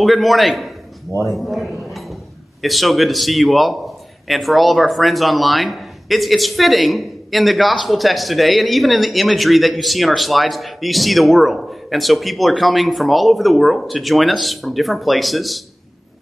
Well, good morning. Morning. It's so good to see you all. And for all of our friends online, it's, it's fitting in the gospel text today, and even in the imagery that you see on our slides, that you see the world. And so people are coming from all over the world to join us from different places,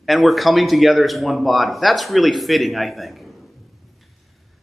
and we're coming together as one body. That's really fitting, I think.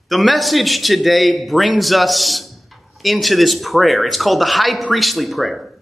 The message today brings us into this prayer. It's called the high priestly prayer.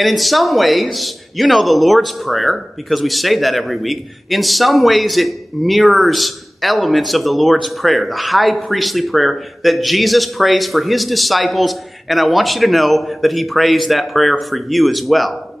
And in some ways, you know the Lord's Prayer, because we say that every week. In some ways, it mirrors elements of the Lord's Prayer, the high priestly prayer that Jesus prays for his disciples. And I want you to know that he prays that prayer for you as well.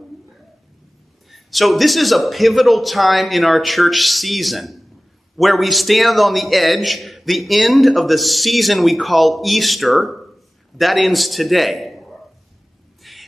So this is a pivotal time in our church season where we stand on the edge, the end of the season we call Easter, that ends today.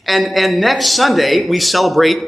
And, and next Sunday, we celebrate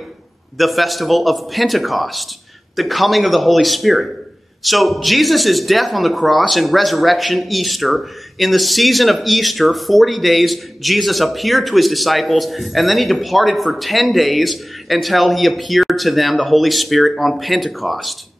the festival of Pentecost, the coming of the Holy Spirit. So Jesus' death on the cross and resurrection, Easter, in the season of Easter, 40 days, Jesus appeared to his disciples, and then he departed for 10 days until he appeared to them, the Holy Spirit, on Pentecost.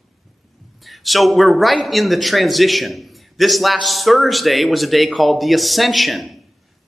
So we're right in the transition. This last Thursday was a day called the Ascension.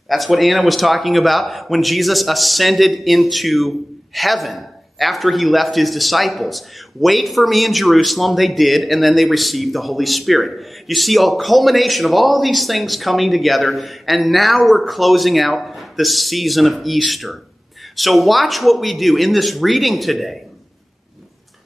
That's what Anna was talking about when Jesus ascended into heaven after he left his disciples. Wait for me in Jerusalem, they did, and then they received the Holy Spirit. You see a culmination of all these things coming together, and now we're closing out the season of Easter. So watch what we do in this reading today.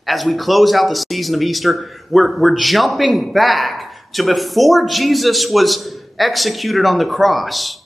As we close out the season of Easter, we're, we're jumping back to before Jesus was executed on the cross.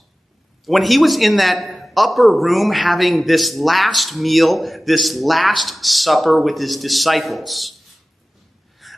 When he was in that upper room having this last meal, this last supper with his disciples.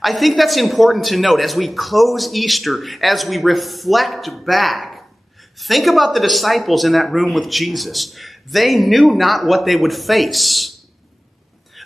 I think that's important to note as we close Easter, as we reflect back. Think about the disciples in that room with Jesus. They knew not what they would face.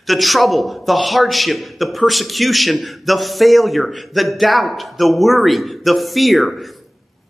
The trouble, the hardship, the persecution, the failure, the doubt, the worry, the fear.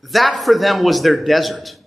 That for them was their desert.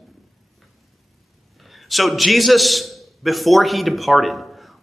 So Jesus, before he departed,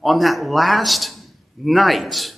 on that last night,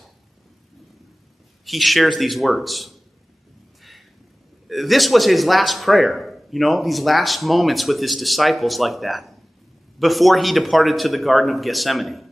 he shares these words. This was his last prayer, you know, these last moments with his disciples like that, before he departed to the Garden of Gethsemane.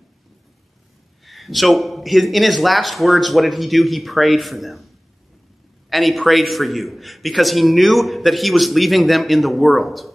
So, in his last words, what did he do? He prayed for them. And he prayed for you because he knew that he was leaving them in the world.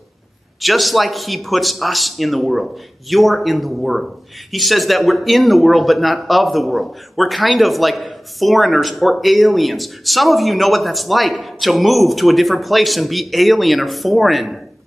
Just like he puts us in the world. You're in the world. He says that we're in the world, but not of the world. We're kind of like foreigners or aliens. Some of you know what that's like to move to a different place and be alien or foreign.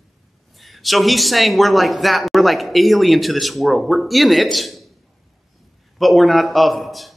So he's saying we're like that. We're like alien to this world. We're in it, but we're not of it.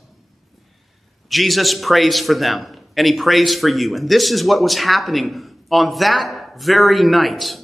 Jesus prays for them, and he prays for you. And this is what was happening on that very night.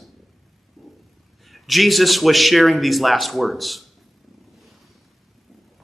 Jesus was sharing these last words.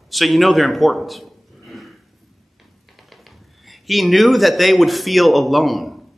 So you know they're important. He knew that they would feel alone.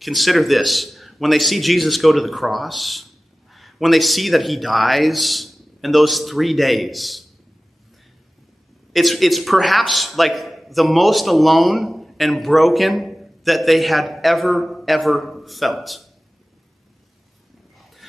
Consider this when they see Jesus go to the cross, when they see that he dies in those three days, it's, it's perhaps like the most alone and broken that they had ever, ever felt.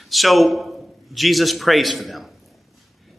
So Jesus prays for them.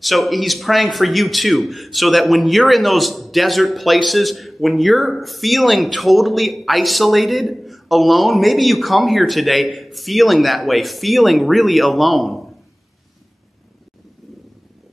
So he's praying for you too, so that when you're in those desert places, when you're feeling totally isolated, alone, maybe you come here today feeling that way, feeling really alone.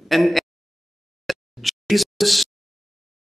And, and Jesus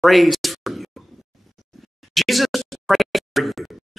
prays for you. Jesus prays for you.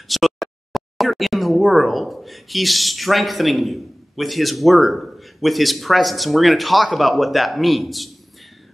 So that while you're in the world, he's strengthening you with his word with his presence. And we're going to talk about what that means.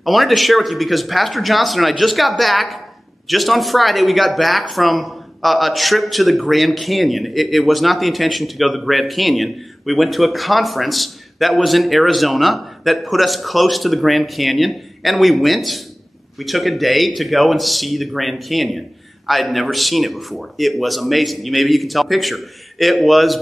I wanted to share with you because Pastor Johnson and I just got back, just on Friday, we got back from a, a trip to the Grand Canyon. It, it was not the intention to go to the Grand Canyon. We went to a conference that was in Arizona that put us close to the Grand Canyon. And we went, we took a day to go and see the Grand Canyon. I had never seen it before. It was amazing. You, maybe you can tell a picture. It was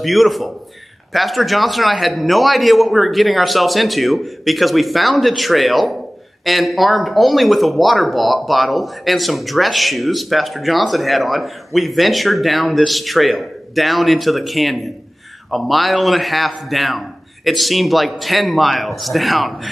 beautiful. Pastor Johnson and I had no idea what we were getting ourselves into because we found a trail And armed only with a water bo- bottle and some dress shoes Pastor Johnson had on, we ventured down this trail, down into the canyon, a mile and a half down. It seemed like 10 miles down.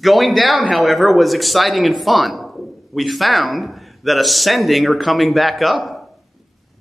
Going down, however, was exciting and fun. We found that ascending or coming back up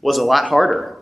was a lot harder.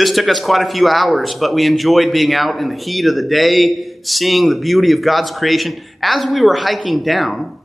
This took us quite a few hours, but we enjoyed being out in the heat of the day, seeing the beauty of God's creation. As we were hiking down,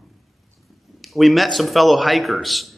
we met some fellow hikers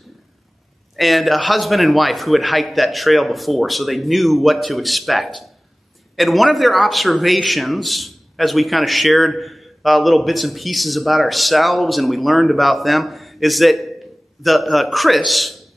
and a husband and wife who had hiked that trail before, so they knew what to expect. And one of their observations, as we kind of shared uh, little bits and pieces about ourselves and we learned about them, is that the uh, Chris,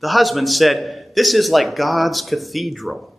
the husband, said, "This is like God's cathedral."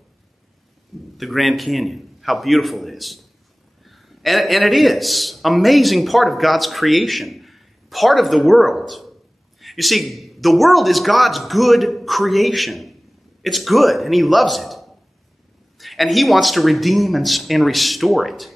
The Grand Canyon, how beautiful it is. And, and it is. Amazing part of God's creation, part of the world. You see, the world is God's good creation. It's good, and He loves it. And He wants to redeem and, and restore it.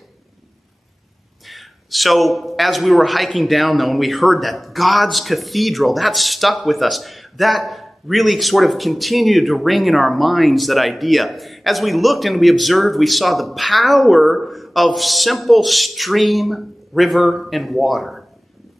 So, as we were hiking down, though, and we heard that God's cathedral, that stuck with us. That really sort of continued to ring in our minds that idea. As we looked and we observed, we saw the power of simple stream, river, and water.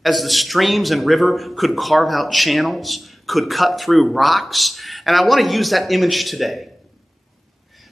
As the streams and river could carve out channels, could cut through rocks. And I want to use that image today.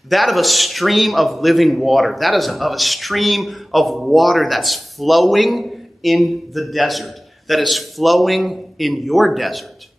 That of a stream of living water. That is of a stream of water that's flowing in the desert, that is flowing in your desert.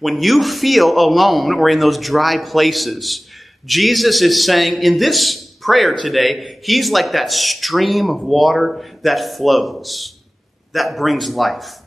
When you feel alone or in those dry places, Jesus is saying in this prayer today, He's like that stream of water that flows, that brings life.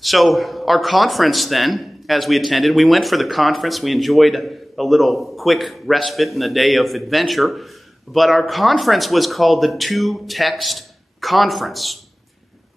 So, our conference then, as we attended, we went for the conference. We enjoyed a little quick respite and a day of adventure. But our conference was called the Two Text Conference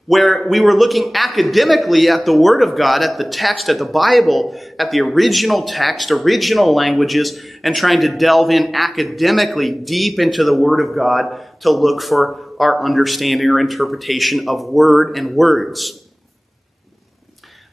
where we were looking academically at the Word of God, at the text, at the Bible, at the original text, original languages, and trying to delve in academically deep into the Word of God to look for our understanding or interpretation of Word and words.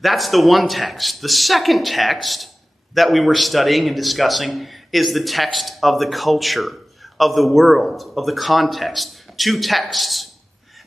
That's the one text. The second text that we were studying and discussing is the text of the culture, of the world, of the context. Two texts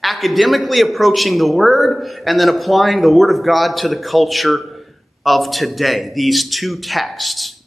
academically approaching the Word and then applying the Word of God to the culture of today. These two texts.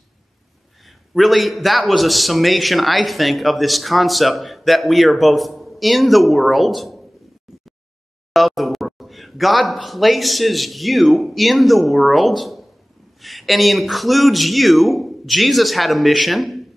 Really, that was a summation, I think, of this concept that we are both in the world of the world. God places you in the world and He includes you. Jesus had a mission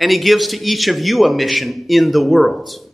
and He gives to each of you a mission in the world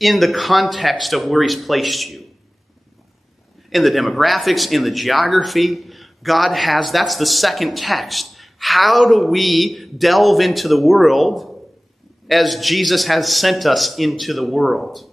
in the context of where He's placed you. In the demographics, in the geography, God has, that's the second text. How do we delve into the world as Jesus has sent us into the world?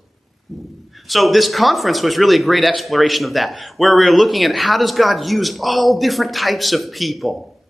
So this conference was really a great exploration of that, where we were looking at how does God use all different types of people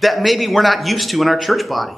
that maybe we're not used to in our church body.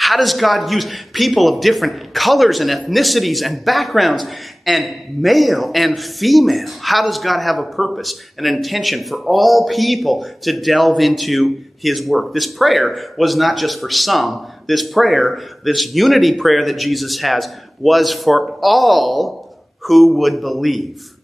How does God use people of different colors and ethnicities and backgrounds and male and female? How does God have a purpose and intention for all people to delve into his work? This prayer was not just for some. This prayer, this unity prayer that Jesus has, was for all who would believe.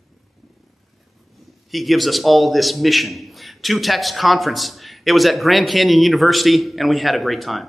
He gives us all this mission. Two text conference. It was at Grand Canyon University, and we had a great time.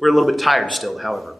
We're a little bit tired still, however.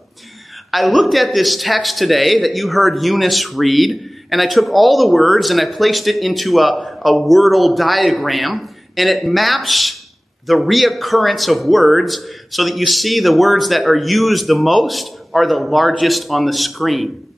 I looked at this text today that you heard Eunice read, and I took all the words and I placed it into a, a Wordle diagram, and it maps the reoccurrence of words so that you see the words that are used the most are the largest on the screen.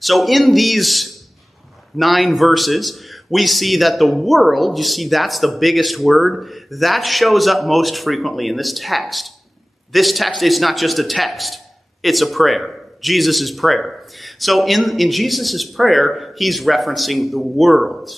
So in these nine verses, we see that the world, you see that's the biggest word, that shows up most frequently in this text. This text is not just a text, it's a prayer. Jesus' prayer. So in, in Jesus' prayer, he's referencing the world.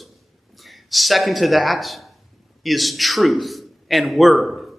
Second to that is truth and word.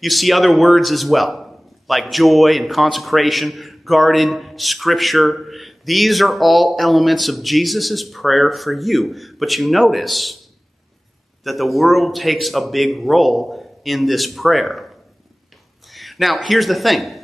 You see other words as well, like joy and consecration, guarded, scripture. These are all elements of Jesus' prayer for you. But you notice that the world takes a big role in this prayer. Now, here's the thing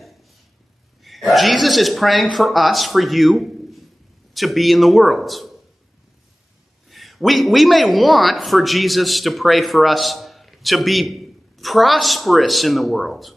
Jesus is praying for us, for you, to be in the world. We, we may want for Jesus to pray for us to be prosperous in the world,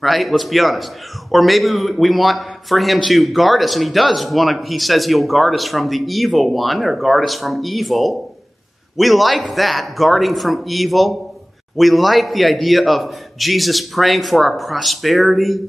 right? Let's be honest. Or maybe we want for him to guard us, and he does want to, he says he'll guard us from the evil one or guard us from evil. We like that, guarding from evil. We like the idea of Jesus praying for our prosperity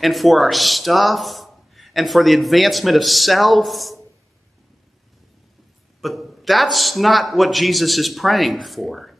and for our stuff and for the advancement of self. But that's not what Jesus is praying for.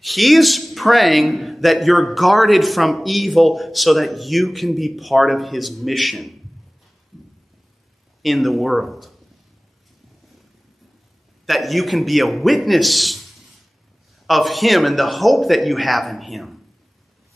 He's praying that you're guarded from evil so that you can be part of his mission in the world. That you can be a witness of him and the hope that you have in him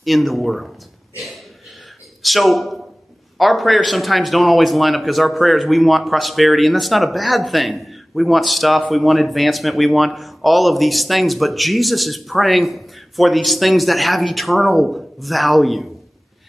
in the world. So, our prayers sometimes don't always line up because our prayers, we want prosperity, and that's not a bad thing. We want stuff, we want advancement, we want all of these things, but Jesus is praying for these things that have eternal value.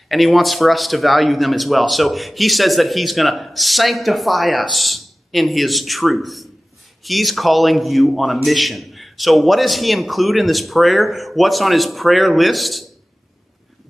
And he wants for us to value them as well. So he says that he's going to sanctify us in his truth. He's calling you on a mission. So what does he include in this prayer? What's on his prayer list?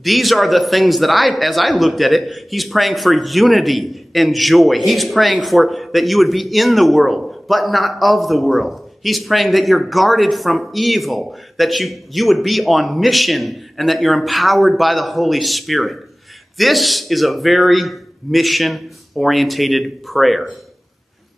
These are the things that I, as I looked at it, he's praying for unity and joy. He's praying for that you would be in the world, but not of the world. He's praying that you're guarded from evil, that you, you would be on mission, and that you're empowered by the Holy Spirit. This is a very mission orientated prayer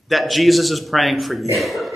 that Jesus is praying for you.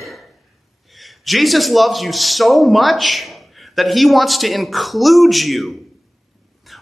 Jesus loves you so much that he wants to include you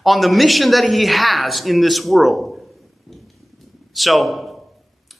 on the mission that he has in this world. So,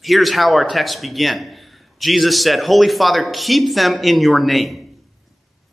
here's how our text begin. Jesus said, Holy Father, keep them in your name,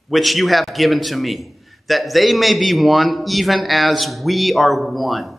which you have given to me, that they may be one even as we are one.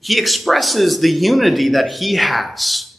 He expresses the unity that he has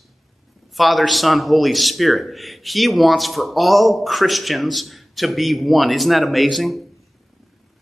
Father, Son, Holy Spirit. He wants for all Christians to be one. Isn't that amazing?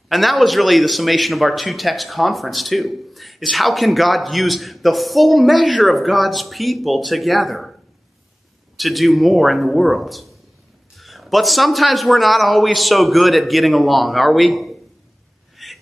And that was really the summation of our two text conference, too. Is how can God use the full measure of God's people together to do more in the world? But sometimes we're not always so good at getting along, are we?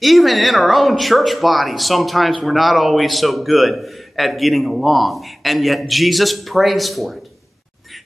Even in our own church body, sometimes we're not always so good at getting along. And yet Jesus prays for it.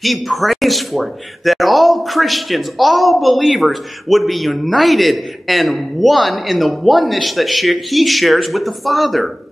He prays for it that all Christians, all believers would be united and one in the oneness that he shares with the Father.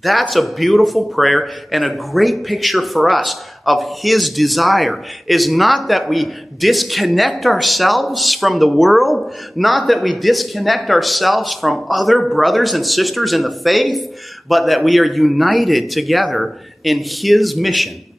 That's a beautiful prayer and a great picture for us of his desire is not that we disconnect ourselves from the world, not that we disconnect ourselves from other brothers and sisters in the faith, but that we are united together in his mission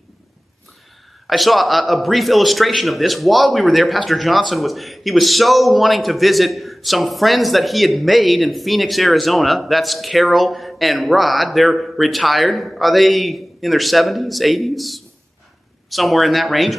I saw a, a, brief illustration of this while we were there. Pastor Johnson was, he was so wanting to visit some friends that he had made in Phoenix, Arizona. That's Carol and Rod. They're retired. Are they in their 70s, 80s? Somewhere in that range.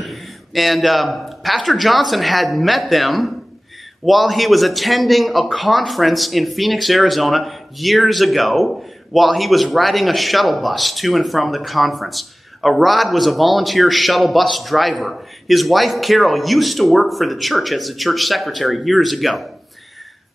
And uh, Pastor Johnson had met them while he was attending a conference in Phoenix, Arizona years ago while he was riding a shuttle bus to and from the conference. Rod was a volunteer shuttle bus driver. His wife, Carol, used to work for the church as the church secretary years ago.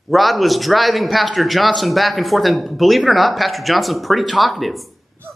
Rod was driving Pastor Johnson back and forth, and believe it or not, Pastor Johnson's pretty talkative.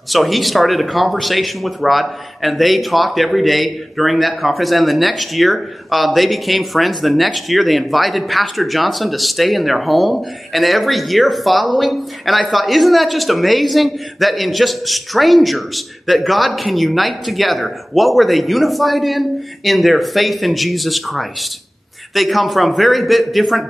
So he started a conversation with Rod, and they talked every day during that conference. And the next year, uh, they became friends. The next year, they invited Pastor Johnson to stay in their home. And every year following, and I thought, isn't that just amazing that in just strangers, that God can unite together? What were they unified in? In their faith in Jesus Christ. They come from very different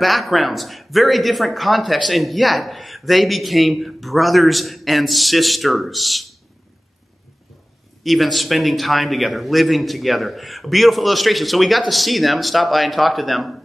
backgrounds, very different contexts, and yet they became brothers and sisters. Even spending time together, living together. A beautiful illustration. So we got to see them, stop by and talk to them.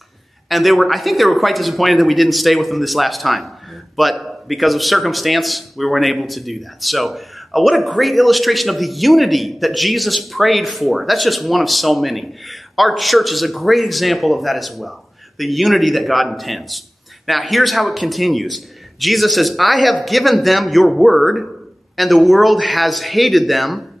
And they were, I think they were quite disappointed that we didn't stay with them this last time. But because of circumstance, we weren't able to do that. So Uh, what a great illustration of the unity that Jesus prayed for. That's just one of so many. Our church is a great example of that as well. The unity that God intends. Now, here's how it continues. Jesus says, I have given them your word, and the world has hated them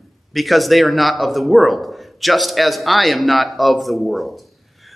because they are not of the world, just as I am not of the world.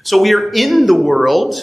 So we are in the world,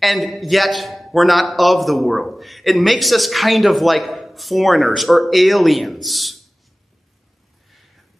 and yet we're not of the world. It makes us kind of like foreigners or aliens.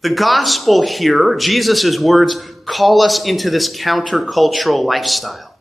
The gospel here, Jesus' words, call us into this countercultural lifestyle.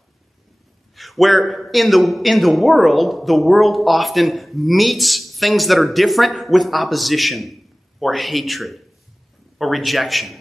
Where in the, in the world, the world often meets things that are different with opposition or hatred or rejection.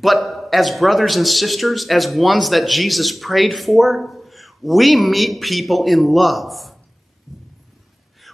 But as brothers and sisters, as ones that Jesus prayed for, we meet people in love.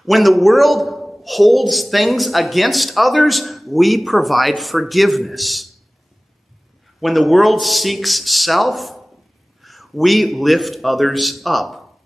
When the world holds things against others, we provide forgiveness. When the world seeks self, we lift others up.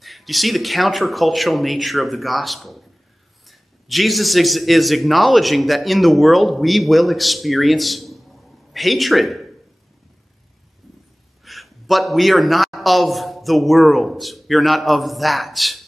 Do you see the countercultural nature of the gospel? Jesus is, is acknowledging that in the world we will experience hatred. But we are not of the world. We are not of that.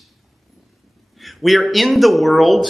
We are in the world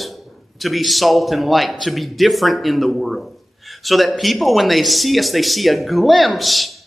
to be salt and light, to be different in the world. So that people, when they see us, they see a glimpse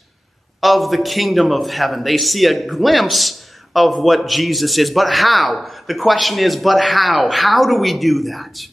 of the kingdom of heaven. They see a glimpse of what Jesus is. But how? The question is, but how? How do we do that?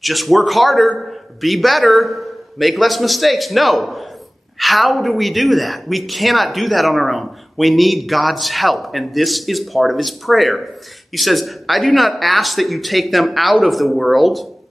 Just work harder, be better, make less mistakes. No. How do we do that? We cannot do that on our own. We need God's help, and this is part of his prayer. He says, I do not ask that you take them out of the world,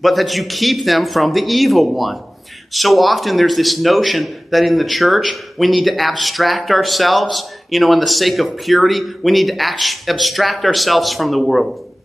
but that you keep them from the evil one. So often there's this notion that in the church we need to abstract ourselves, you know, in the sake of purity, we need to abstract ourselves from the world.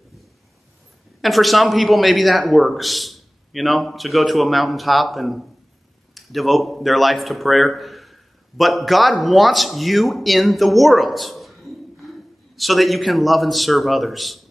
And for some people, maybe that works, you know, to go to a mountaintop and devote their life to prayer. But God wants you in the world so that you can love and serve others.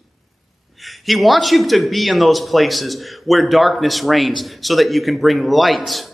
He wants you to be in those places where darkness reigns so that you can bring light.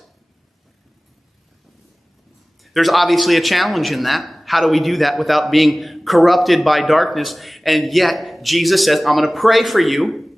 There's obviously a challenge in that. How do we do that without being corrupted by darkness? And yet, Jesus says, I'm going to pray for you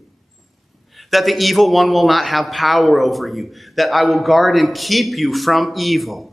that the evil one will not have power over you, that I will guard and keep you from evil.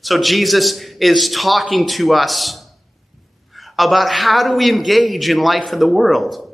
So Jesus is talking to us about how do we engage in life in the world.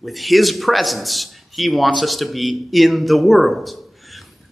With his presence, he wants us to be in the world.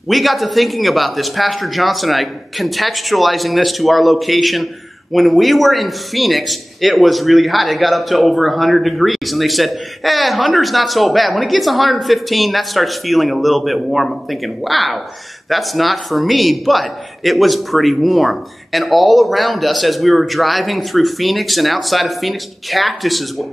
We got to thinking about this, Pastor Johnson and I, contextualizing this to our location when we were in Phoenix, it was really hot. It got up to over 100 degrees. And they said, eh, 100's not so bad. When it gets 115, that starts feeling a little bit warm. I'm thinking, wow, that's not for me, but it was pretty warm. And all around us, as we were driving through Phoenix and outside of Phoenix, cactuses were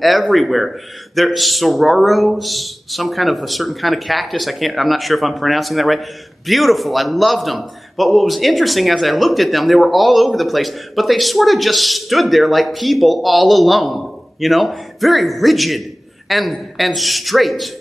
everywhere. There's saguaros, some kind of a certain kind of cactus. I can't, I'm not sure if I'm pronouncing that right. Beautiful. I loved them. But what was interesting as I looked at them, they were all over the place, but they sort of just stood there like people all alone, you know, very rigid and, and straight.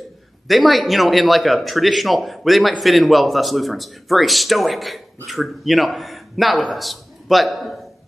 They might, you know, in like a traditional, where they might fit in well with us Lutherans, very stoic, you know, not with us, but,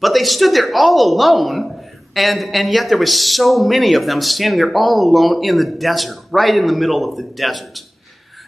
but they stood there all alone and, and yet there was so many of them standing there all alone in the desert, right in the middle of the desert.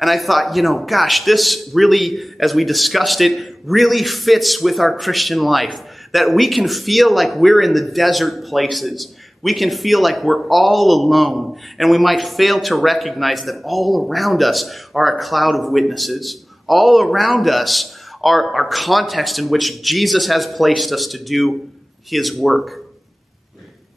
And I thought, you know, gosh, this really, as we discussed it, really fits with our Christian life. That we can feel like we're in the desert places. We can feel like we're all alone. And we might fail to recognize that all around us are a cloud of witnesses. All around us are our context in which Jesus has placed us to do his work.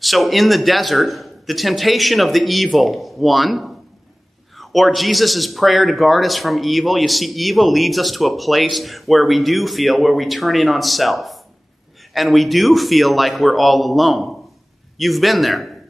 So in the desert, the temptation of the evil one or Jesus' prayer to guard us from evil. You see, evil leads us to a place where we do feel, where we turn in on self. And we do feel like we're all alone. You've been there.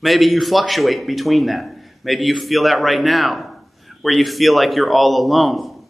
Maybe you fluctuate between that. Maybe you feel that right now, where you feel like you're all alone.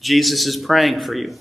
Jesus is praying for you.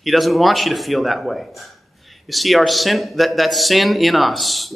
He doesn't want you to feel that way. You see, our sin, that, that sin in us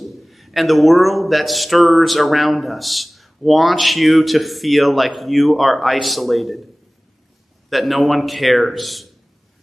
and the world that stirs around us wants you to feel like you are isolated, that no one cares,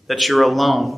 that you're alone.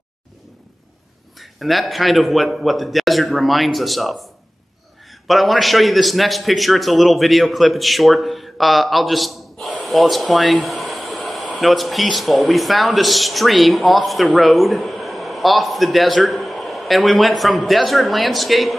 And that kind of what, what the desert reminds us of. But I want to show you this next picture. It's a little video clip. It's short. Uh, I'll just, while it's playing, no, it's peaceful. We found a stream off the road, off the desert, and we went from desert landscape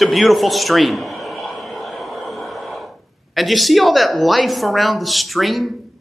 to beautiful stream. And you see all that life around the stream?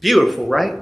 Beautiful, right?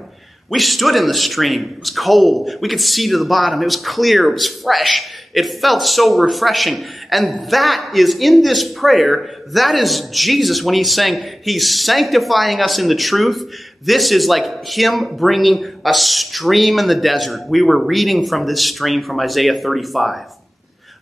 We stood in the stream. It was cold. We could see to the bottom. It was clear. It was fresh. It felt so refreshing. And that is in this prayer, that is Jesus when he's saying he's sanctifying us in the truth. This is like him bringing a stream in the desert. We were reading from this stream from Isaiah 35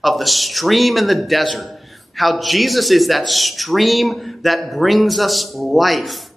of the stream in the desert. How Jesus is that stream that brings us life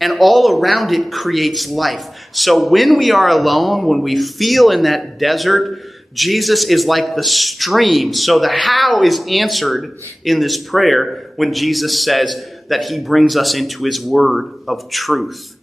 and all around it creates life. So when we are alone, when we feel in that desert, Jesus is like the stream. So the how is answered in this prayer when Jesus says that he brings us into his word of truth.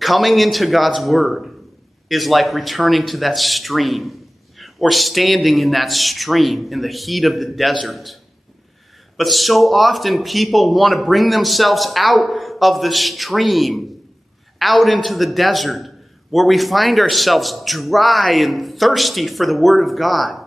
Coming into God's word is like returning to that stream or standing in that stream in the heat of the desert but so often people want to bring themselves out of the stream, out into the desert, where we find ourselves dry and thirsty for the Word of God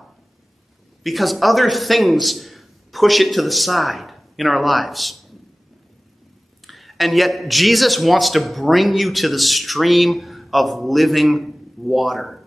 because other things push it to the side in our lives. And yet, Jesus wants to bring you to the stream of living water.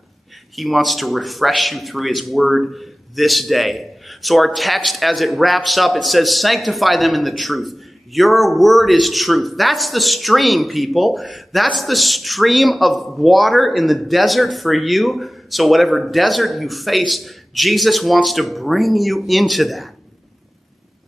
He wants to refresh you through His Word this day. So our text, as it wraps up, it says, sanctify them in the truth. Your word is truth. That's the stream, people. That's the stream of water in the desert for you. So whatever desert you face, Jesus wants to bring you into that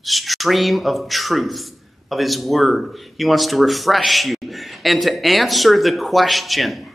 stream of truth of his word. He wants to refresh you and to answer the question.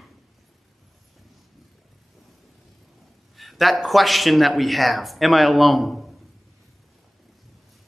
That question that we have, am I alone?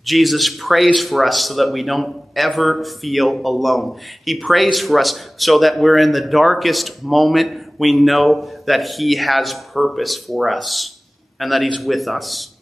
Jesus prays for us so that we don't ever feel alone. He prays for us so that we're in the darkest moment, we know that He has purpose for us and that He's with us.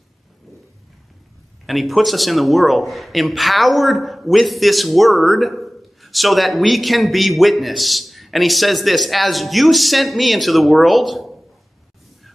And He puts us in the world, empowered with this word so that we can be witness. And He says this As you sent me into the world,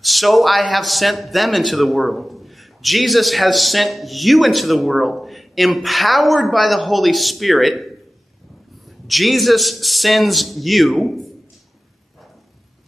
so I have sent them into the world. Jesus has sent you into the world, empowered by the Holy Spirit. Jesus sends you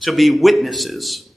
to be witnesses,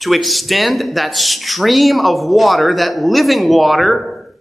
to extend that stream of water, that living water,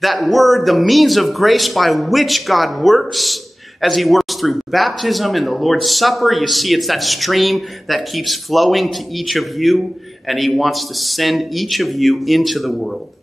that word, the means of grace by which God works as he works through baptism and the Lord's Supper. You see, it's that stream that keeps flowing to each of you and he wants to send each of you into the world.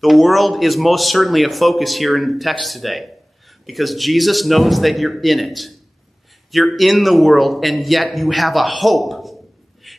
The world is most certainly a focus here in the text today because Jesus knows that you're in it. You're in the world and yet you have a hope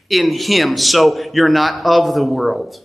in him, so you're not of the world.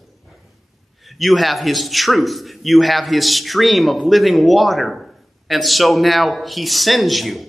You have his truth. You have his stream of living water. And so now he sends you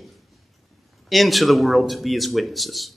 into the world to be his witnesses.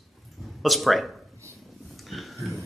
Let's pray.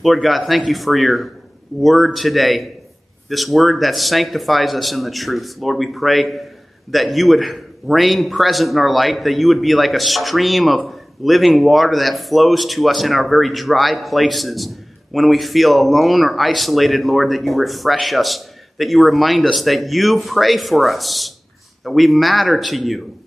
Lord God, thank you for your word today, this word that sanctifies us in the truth. Lord, we pray that you would reign present in our light, that you would be like a stream of living water that flows to us in our very dry places. When we feel alone or isolated, Lord, that you refresh us, that you remind us that you pray for us, that we matter to you,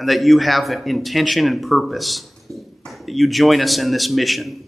and that you have intention and purpose, that you join us in this mission.